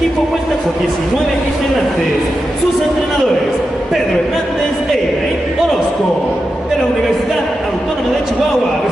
equipo cuenta con 19 integrantes. Sus entrenadores, Pedro Hernández e Elaine Orozco, de la Universidad Autónoma de Chihuahua,